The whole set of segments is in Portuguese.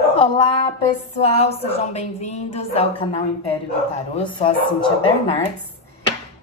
Olá pessoal, sejam bem-vindos ao canal Império do Tarô, eu sou a Cíntia Bernardes.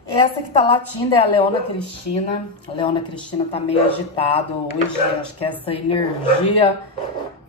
Essa que tá latindo é a Leona Cristina, a Leona Cristina tá meio agitado hoje, acho que essa energia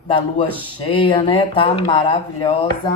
da lua cheia, né, tá maravilhosa.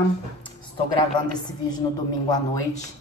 Estou gravando esse vídeo no domingo à noite.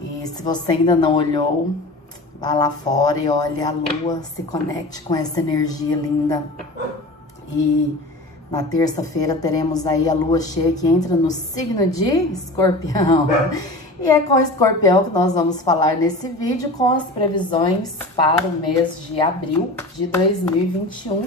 E se você ainda não olhou, vá lá fora e olhe a lua, se conecte com essa energia linda. E na terça-feira teremos aí a lua cheia que entra no signo de escorpião. E é com escorpião que nós vamos falar nesse vídeo com as previsões para o mês de abril de 2021.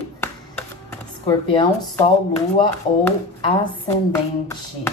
Escorpião, Sol, Lua ou Ascendente.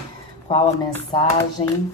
Qual a mensagem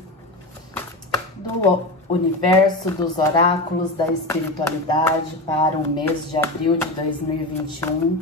do universo, dos oráculos, da espiritualidade para o mês de abril de 2021?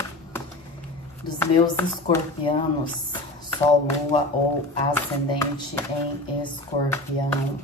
Dos meus escorpianos, Sol, Lua ou Ascendente em Escorpião.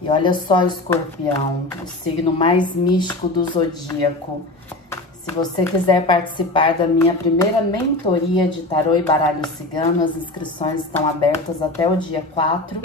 E olha só, Escorpião, o signo mais místico do zodíaco. Se você quiser participar da minha primeira mentoria de tarô e baralho cigano, as inscrições estão abertas até o dia 4.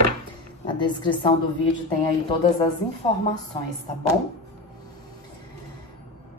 Na descrição do vídeo tem aí todas as informações, tá bom?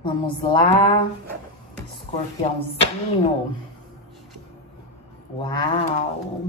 Vamos lá escorpiãozinho. Uau!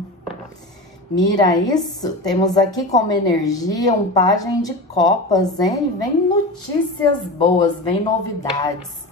Mira isso, temos aqui como energia um pajem de copas, hein? Vem notícias boas, vem novidades.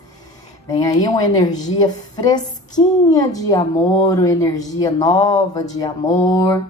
Vem aí uma energia fresquinha de amor, uma energia nova de amor.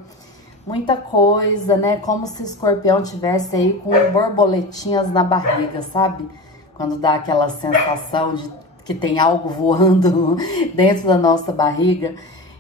Muita coisa, né? Como se o escorpião tivesse aí com borboletinhas na barriga, sabe? Quando dá aquela sensação de que tem algo voando dentro da nossa barriga.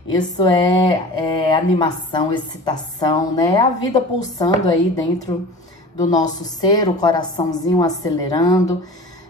Isso é, é, animação, excitação, né? É a vida pulsando aí dentro do nosso ser, o coraçãozinho acelerando.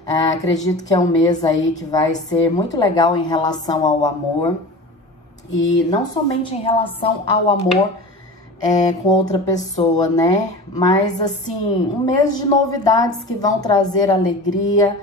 É, acredito que é um mês aí que vai ser muito legal em relação ao amor. E não somente em relação ao amor é, com outra pessoa, né? Mas, assim, um mês de novidades que vão trazer alegria,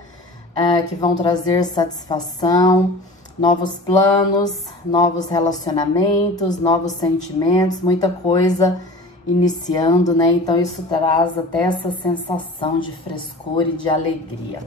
é, que vão trazer satisfação, novos planos, novos relacionamentos, novos sentimentos, muita coisa iniciando, né? Então isso traz até essa sensação de frescor e de alegria.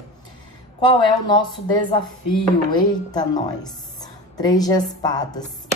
Qual é o nosso desafio? Eita, nós! Três de espadas.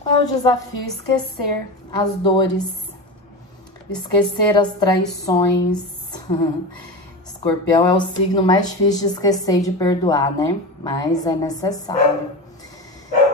Qual é o desafio? Esquecer as dores, esquecer as traições, Escorpião é o signo mais difícil de esquecer e de perdoar, né? Mas é necessário.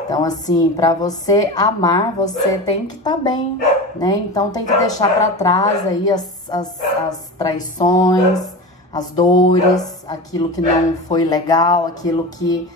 Então, assim, para você amar, você tem que estar tá bem, né? Então, tem que deixar para trás aí as, as, as traições, as dores, aquilo que não foi legal, aquilo que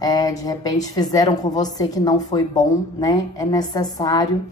é, de repente fizeram com você que não foi bom, né? É necessário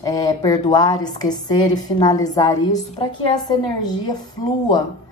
é, perdoar, esquecer e finalizar isso para que essa energia flua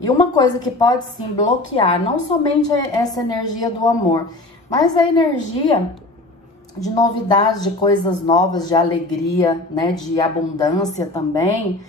e uma coisa que pode sim bloquear não somente essa energia do amor, mas a energia de novidades, de coisas novas, de alegria, né, de abundância também,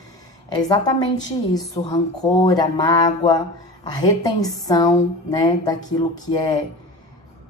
é exatamente isso, o rancor, a mágoa, a retenção, né, daquilo que é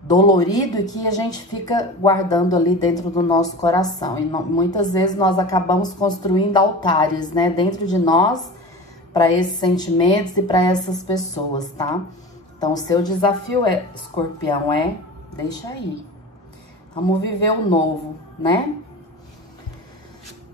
dolorido e que a gente fica guardando ali dentro do nosso coração. E muitas vezes nós acabamos construindo altares, né, dentro de nós para esses sentimentos e para essas pessoas, tá? Então, o seu desafio é, escorpião, é deixa aí. Vamos viver o novo, né?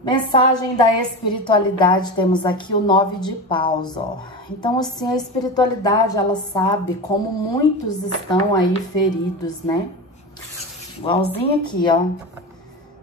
Mensagem da espiritualidade, temos aqui o nove de paus, ó. Então, assim, a espiritualidade, ela sabe como muitos estão aí feridos, né? Igualzinho aqui, ó.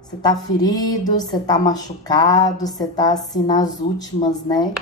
Você tá ferido, você tá machucado, você tá assim nas últimas, né?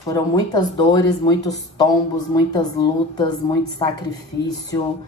Foram muitas dores, muitos tombos, muitas lutas, muito sacrifício.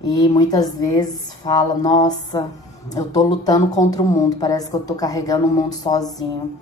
E muitas vezes fala, nossa, eu tô lutando contra o mundo, parece que eu tô carregando o mundo sozinho.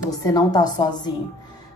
Você não tá sozinho.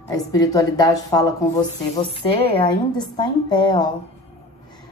A espiritualidade fala com você, você ainda está em pé, ó.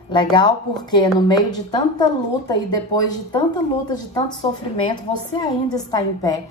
Legal porque no meio de tanta luta e depois de tanta luta, de tanto sofrimento, você ainda está em pé.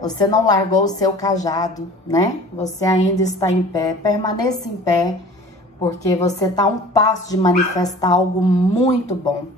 Você não largou o seu cajado, né? Você ainda está em pé. Permaneça em pé, porque você está um passo de manifestar algo muito bom.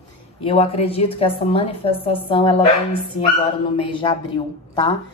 E eu acredito que essa manifestação, ela vem sim agora no mês de abril, tá?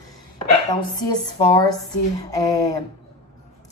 Então, se esforce, é,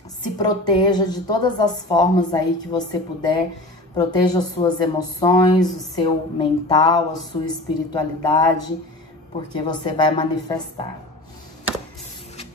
se proteja de todas as formas aí que você puder. Proteja as suas emoções, o seu mental, a sua espiritualidade, porque você vai manifestar.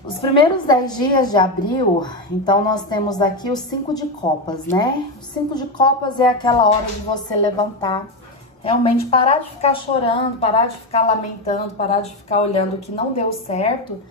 Os primeiros 10 dias de abril, então nós temos aqui os cinco de copas, né? O cinco de copas é aquela hora de você levantar, realmente parar de ficar chorando, parar de ficar lamentando, parar de ficar olhando o que não deu certo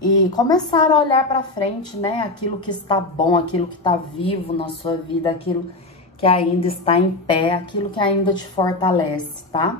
e começar a olhar para frente, né? Aquilo que está bom, aquilo que está vivo na sua vida, aquilo que ainda está em pé, aquilo que ainda te fortalece, tá?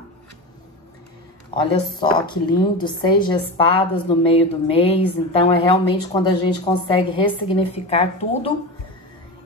Olha só que lindo, seis de espadas no meio do mês. Então, é realmente quando a gente consegue ressignificar tudo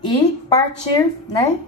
e partir, né?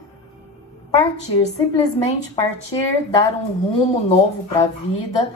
Partir, simplesmente partir, dar um rumo novo para a vida,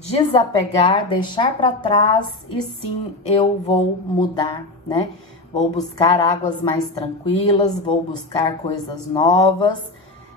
desapegar, deixar para trás e sim, eu vou mudar, né? Vou buscar águas mais tranquilas, vou buscar coisas novas,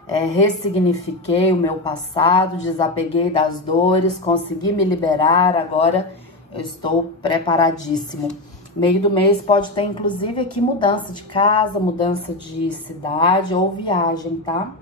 é, ressignifiquei o meu passado, desapeguei das dores, consegui me liberar, agora eu estou preparadíssimo. Meio do mês pode ter, inclusive, aqui mudança de casa, mudança de cidade ou viagem, tá?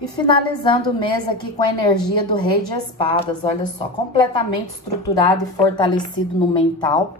E finalizando o mês aqui com a energia do Rei de Espadas, olha só, completamente estruturado e fortalecido no mental,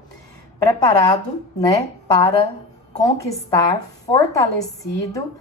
preparado, né, para conquistar, fortalecido,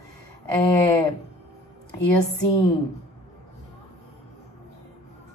é, e assim,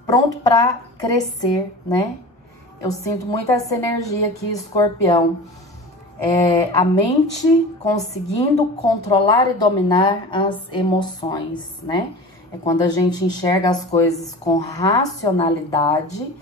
pronto para crescer, né? Eu sinto muito essa energia aqui, escorpião. É, a mente conseguindo controlar e dominar as emoções, né? É quando a gente enxerga as coisas com racionalidade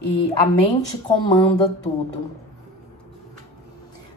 e a mente comanda tudo.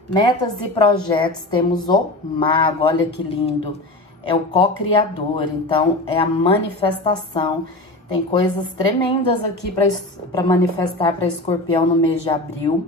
Metas e projetos, temos o mago, olha que lindo. É o co-criador, então é a manifestação tem coisas tremendas aqui para manifestar para escorpião no mês de abril.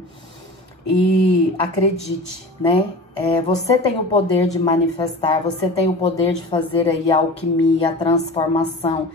E acredite, né? É, você tem o poder de manifestar, você tem o poder de fazer aí a alquimia, a transformação.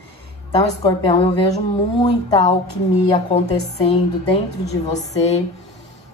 Então, escorpião, eu vejo muita alquimia acontecendo dentro de você.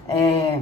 É,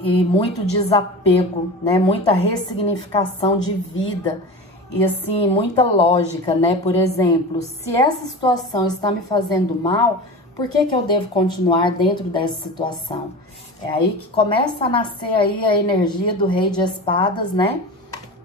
e muito desapego, né? Muita ressignificação de vida e assim, muita lógica, né? Por exemplo, se essa situação está me fazendo mal, por que que eu devo continuar dentro dessa situação? É aí que começa a nascer aí a energia do rei de espadas, né?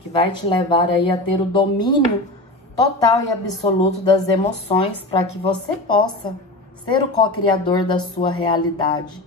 Que vai te levar aí a ter o domínio total e absoluto das emoções para que você possa ser o co-criador da sua realidade.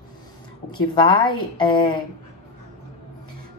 O que vai é,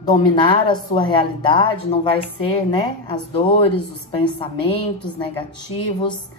dominar a sua realidade não vai ser, né, as dores, os pensamentos negativos,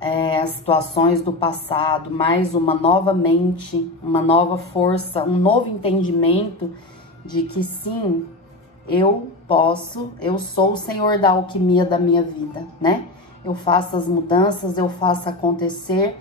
é, as situações do passado, mas uma nova mente, uma nova força, um novo entendimento de que sim, eu posso, eu sou o senhor da alquimia da minha vida, né? Eu faço as mudanças, eu faço acontecer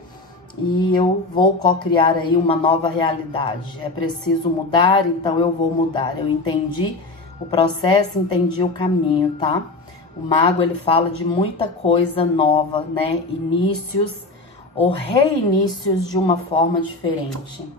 e eu vou co-criar aí uma nova realidade. É preciso mudar, então eu vou mudar. Eu entendi o processo, entendi o caminho, tá? O mago, ele fala de muita coisa nova, né? Inícios ou reinícios de uma forma diferente.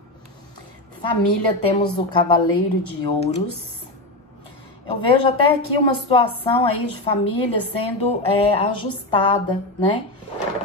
Família, temos o Cavaleiro de Ouros. Eu vejo até aqui uma situação aí de família sendo é, ajustada, né?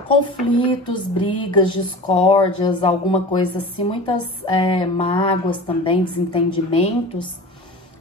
conflitos, brigas, discórdias, alguma coisa assim, muitas é, mágoas também, desentendimentos.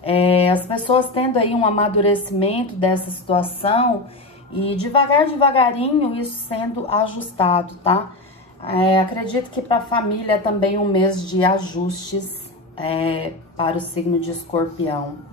É, as pessoas tendo aí um amadurecimento dessa situação e devagar, devagarinho isso sendo ajustado, tá? É, acredito que para a família é também um mês de ajustes é, para o signo de escorpião.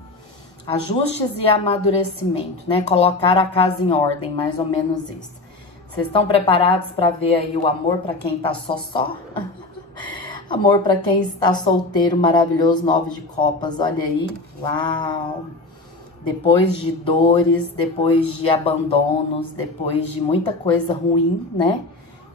Ajustes e amadurecimento, né? Colocar a casa em ordem, mais ou menos isso. Vocês estão preparados para ver aí o amor para quem tá só só? amor para quem está solteiro, maravilhoso, nove de copas, olha aí. Uau! Depois de dores, depois de abandonos, depois de muita coisa ruim, né?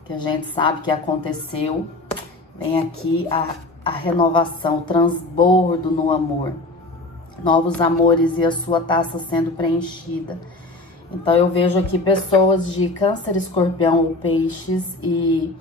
Que a gente sabe que aconteceu. Vem aqui a, a renovação, o transbordo no amor. Novos amores e a sua taça sendo preenchida Então, eu vejo aqui pessoas de câncer, escorpião ou peixes e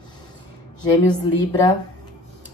gêmeos, libra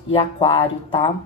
e aquário, tá?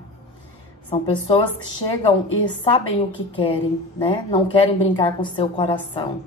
São pessoas que chegam e sabem o que querem, né? Não querem brincar com seu coração,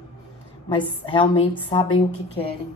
mas realmente sabem o que querem.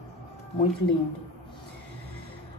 Muito lindo.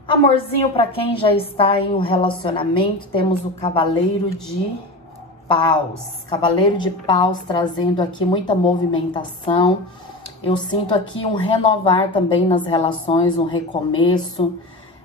Amorzinho para quem já está em um relacionamento, temos o Cavaleiro de Paus. Cavaleiro de Paus trazendo aqui muita movimentação. Eu sinto aqui um renovar também nas relações, um recomeço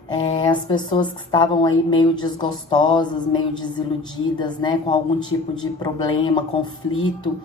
é, as pessoas que estavam aí meio desgostosas, meio desiludidas, né, com algum tipo de problema, conflito,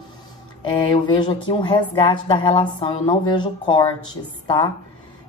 é, eu vejo aqui um resgate da relação, eu não vejo cortes, tá?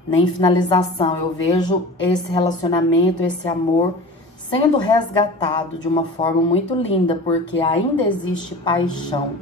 Nem finalização, eu vejo esse relacionamento, esse amor sendo resgatado de uma forma muito linda, porque ainda existe paixão,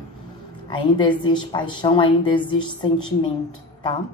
ainda existe paixão, ainda existe sentimento, tá?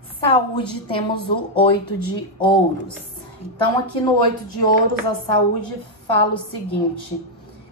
Saúde, temos o oito de ouros. Então, aqui no oito de ouros, a saúde fala o seguinte: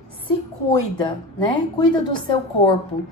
se cuida, né? Cuida do seu corpo.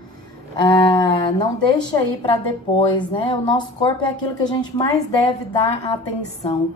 Ah, não deixa aí para depois, né? O nosso corpo é aquilo que a gente mais deve dar atenção.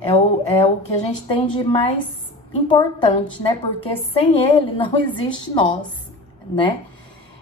É o, é o que a gente tem de mais importante, né? Porque sem ele não existe nós, né?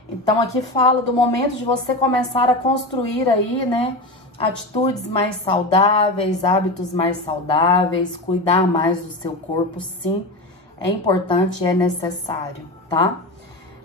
Então aqui fala do momento de você começar a construir aí, né? atitudes mais saudáveis, hábitos mais saudáveis, cuidar mais do seu corpo, sim, é importante é necessário, tá?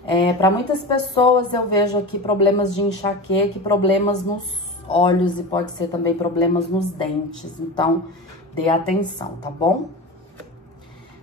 É, Para muitas pessoas eu vejo aqui problemas de enxaqueca problemas nos olhos e pode ser também problemas nos dentes, então dê atenção, tá bom?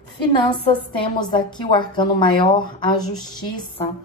Finanças, temos aqui o arcano maior, a justiça.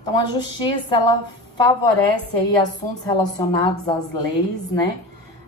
Então, a justiça, ela favorece aí assuntos relacionados às leis, né?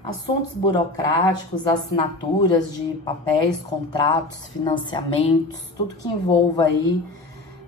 Assuntos burocráticos, assinaturas de papéis, contratos, financiamentos, tudo que envolva aí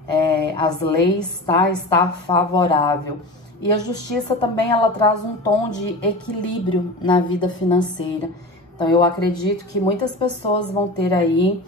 é, as leis, tá? Está favorável. E a justiça também, ela traz um tom de equilíbrio na vida financeira. Então, eu acredito que muitas pessoas vão ter aí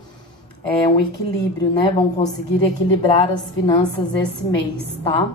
é, um equilíbrio, né? Vão conseguir equilibrar as finanças esse mês, tá?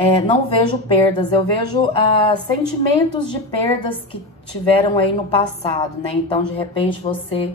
é, não vejo perdas, eu vejo ah, sentimentos de perdas que tiveram aí no passado, né? Então, de repente, você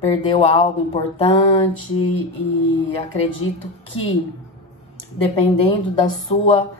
perdeu algo importante e acredito que, dependendo da sua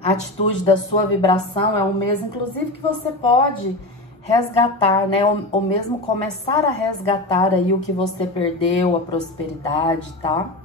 atitude, da sua vibração, é o mesmo, inclusive, que você pode resgatar, né? Ou, ou mesmo começar a resgatar aí o que você perdeu, a prosperidade, tá?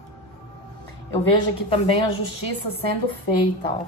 Eu vejo aqui também a justiça sendo feita, ó.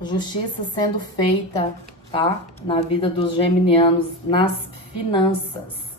Justiça sendo feita, tá? Na vida dos geminianos, nas finanças.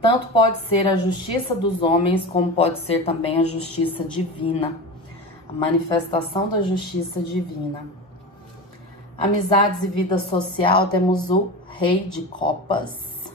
Tanto pode ser a justiça dos homens, como pode ser também a justiça divina. A manifestação da justiça divina. Amizades e vida social, temos o Rei de Copas.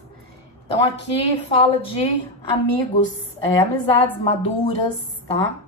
Então, aqui fala de amigos, é, amizades maduras, tá?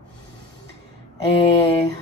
É,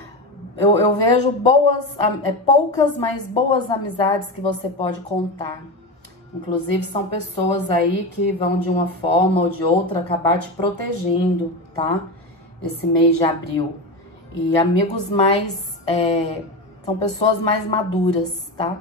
eu, eu, vejo boas, é, poucas, mas boas amizades que você pode contar. Inclusive, são pessoas aí que vão de uma forma ou de outra acabar te protegendo, tá? Esse mês de abril. E amigos mais, é, são pessoas mais maduras, tá?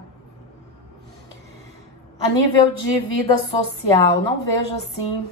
A nível de vida social, não vejo assim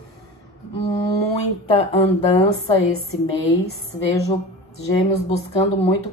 muita andança esse mês. Vejo gêmeos buscando muito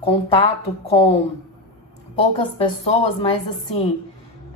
contato com poucas pessoas, mas assim,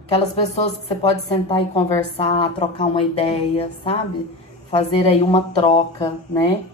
aquelas pessoas que você pode sentar e conversar, trocar uma ideia, sabe? Fazer aí uma troca, né?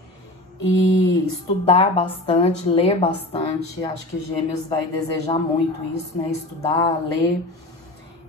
E estudar bastante, ler bastante. Acho que Gêmeos vai desejar muito isso, né? Estudar, ler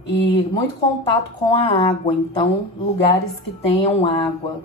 e muito contato com a água, então lugares que tenham água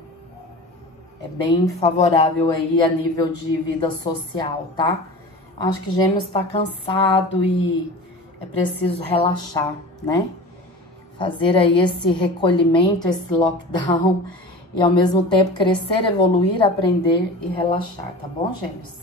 é bem favorável aí a nível de vida social, tá? Acho que Gêmeos está cansado e é preciso relaxar, né? Fazer aí esse recolhimento, esse lockdown e ao mesmo tempo crescer, evoluir, aprender e relaxar, tá bom, Gêmeos?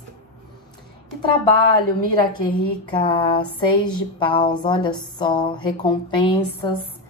Que trabalho, mira que rica, seis de paus, olha só, recompensas,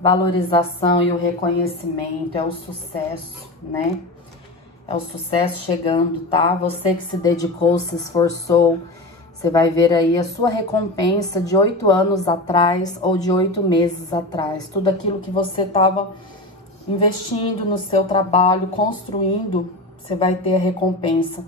valorização e o reconhecimento, é o sucesso, né? É o sucesso chegando, tá? Você que se dedicou, se esforçou, você vai ver aí a sua recompensa de oito anos atrás ou de oito meses atrás. Tudo aquilo que você estava investindo no seu trabalho, construindo, você vai ter a recompensa.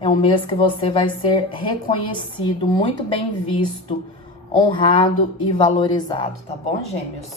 É um mês que você vai ser reconhecido, muito bem visto, honrado e valorizado, tá bom, gêmeos?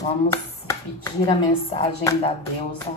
Vamos pedir a mensagem da deusa.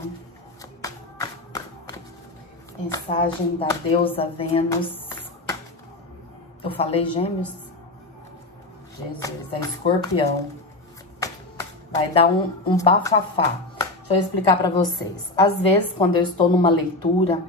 Mensagem da deusa Vênus. Eu falei gêmeos? Jesus, é escorpião. Vai dar um, um bafafá. Deixa eu explicar para vocês. Às vezes, quando eu estou numa leitura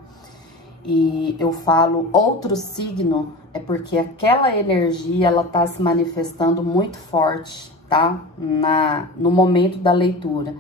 e eu falo outro signo, é porque aquela energia, ela tá se manifestando muito forte, tá? Na, no momento da leitura.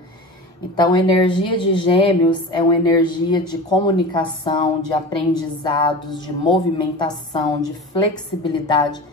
Então, energia de gêmeos é uma energia de comunicação, de aprendizados, de movimentação, de flexibilidade.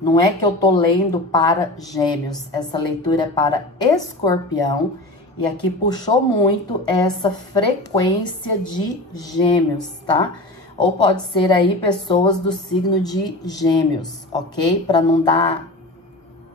Não é que eu tô lendo para gêmeos, essa leitura é para escorpião. E aqui puxou muito essa frequência de gêmeos, tá? Ou pode ser aí pessoas do signo de gêmeos, ok? Para não dar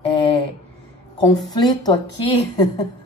é, conflito aqui,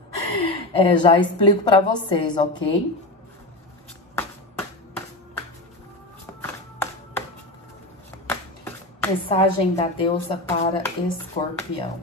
é, já explico para vocês, ok? Mensagem da deusa para escorpião.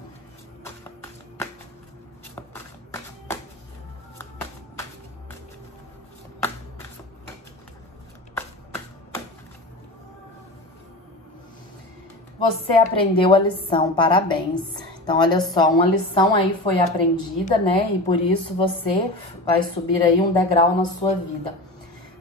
Você aprendeu a lição, parabéns. Então, olha só, uma lição aí foi aprendida, né? E por isso você vai subir aí um degrau na sua vida.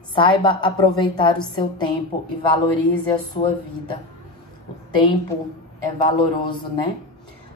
Saiba aproveitar o seu tempo e valorize a sua vida. O tempo é valoroso, né?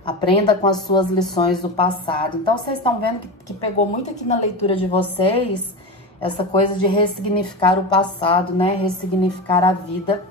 Aprenda com as suas lições do passado. Então, vocês estão vendo que, que pegou muito aqui na leitura de vocês essa coisa de ressignificar o passado, né? Ressignificar a vida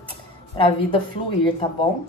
para a vida fluir, tá bom?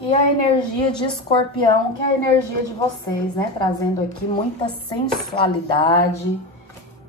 E a energia de escorpião, que é a energia de vocês, né? Trazendo aqui muita sensualidade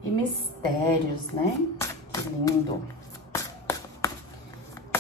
e mistérios, né? Que lindo.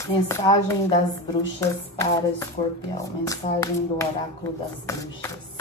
Mensagem das bruxas para escorpião. Mensagem do oráculo das bruxas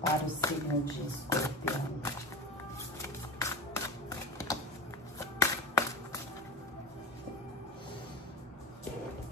para o signo de escorpião.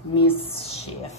Mischief.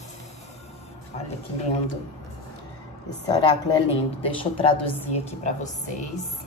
Olha que lindo. Esse oráculo é lindo. Deixa eu traduzir aqui para vocês.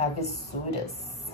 Travessuras.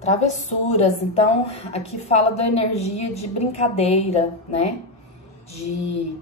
Travessuras. Então, aqui fala da energia de brincadeira, né? De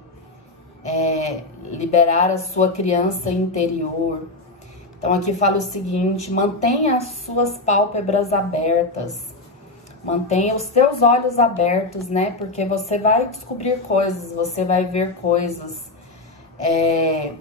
é, liberar a sua criança interior. Então, aqui fala o seguinte: mantenha as suas pálpebras abertas, mantenha os teus olhos abertos, né? Porque você vai descobrir coisas, você vai ver coisas. É,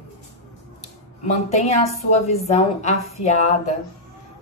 mantenha a sua visão afiada,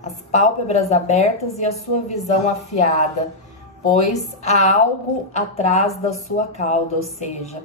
as pálpebras abertas e a sua visão afiada, pois há algo atrás da sua cauda, ou seja,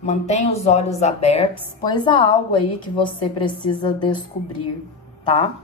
Mantenha os olhos abertos, pois há algo aí que você precisa descobrir, tá?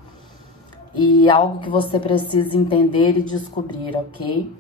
E algo que você precisa entender e descobrir, ok?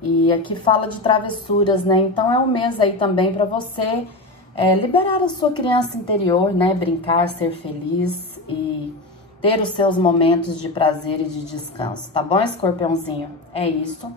E aqui fala de travessuras, né? Então é um mês aí também para você é, liberar a sua criança interior, né? Brincar, ser feliz e ter os seus momentos de prazer e de descanso, tá bom, escorpiãozinho? É isso.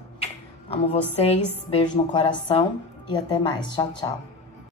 Amo vocês, beijo no coração e até mais. Tchau, tchau.